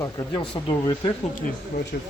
Так, отдел садової техніки, значить,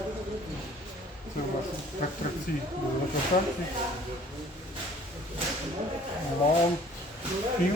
це у нас тракторці локофарки, Маунт, Філ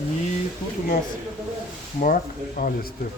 і тут у нас Мак Алістер.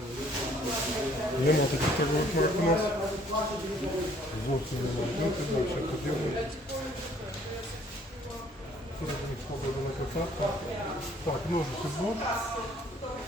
Є на таких торгових марок у нас. Зовсім немає. Ну, це далі подивимось. Тут у них погода на посадку. Так, ножик и блок.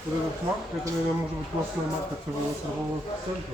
вот этот мак, это, наверное, может быть классная марка целого торгового центра.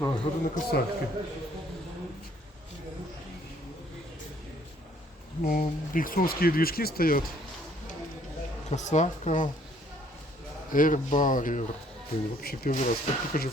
А, годы на косарке. Ну, биксовские движки стоят. Косарка. Air Barrier. Блин, вообще первый раз. Как покажу.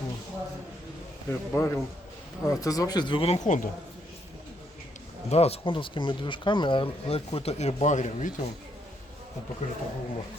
О, Air Barrier. А, это вообще с двигуном Honda. Да, с хондовскими движками, а она какой-то Air Barrier, видите? Он? Вот покажу торговую марку.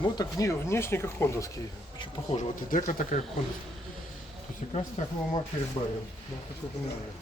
Ну так вне- внешне как хондовский. Очень похоже. Вот и дека такая как хондовская. То есть как раз торговая марка Air Barrier. Ну, хотел бы назвать.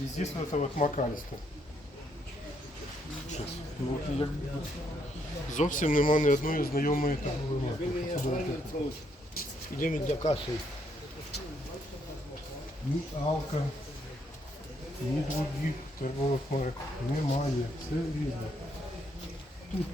И здесь вот это вот Макалистер. Щось. Ну, от як зовсім нема ні одної знайомої торгової марки. Йдемо для каси. Ні Алка, ні других торгових марок немає. Все різне. Тут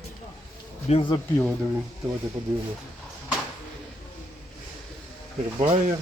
бензопіла, давайте подивимось. Herbayer.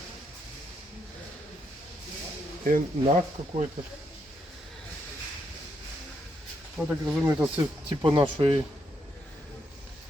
НАК какой-то. Ну так розумієте, це типа нашої,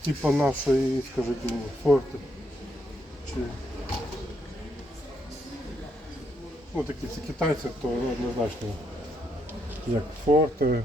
типа нашої, скажіть форти. Чи Ну, такі це китайці, то однозначно як форти,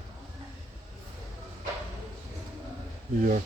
як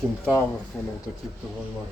кентавр, воно такі торгували.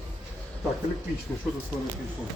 Так, електричний, що тут з електричним?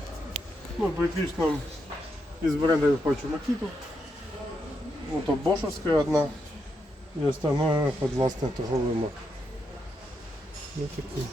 Ну, електричному із бренда я бачу Макіту. Ну, то Бошевська одна. І остальное под власне торговий марк. Ну такі.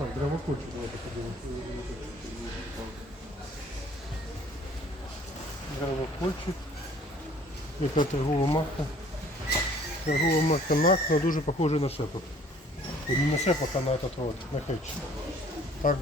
Так, древокочу давайте подивимося. Древокочик. Яка торгова марка. Торгова марка НАК, але дуже похожа на шепот. Не на шепот, а на этот вот, на хеч. Так,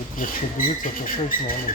от якщо дивитися, то точно воно.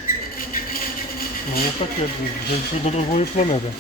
Ну, так як до другої планети.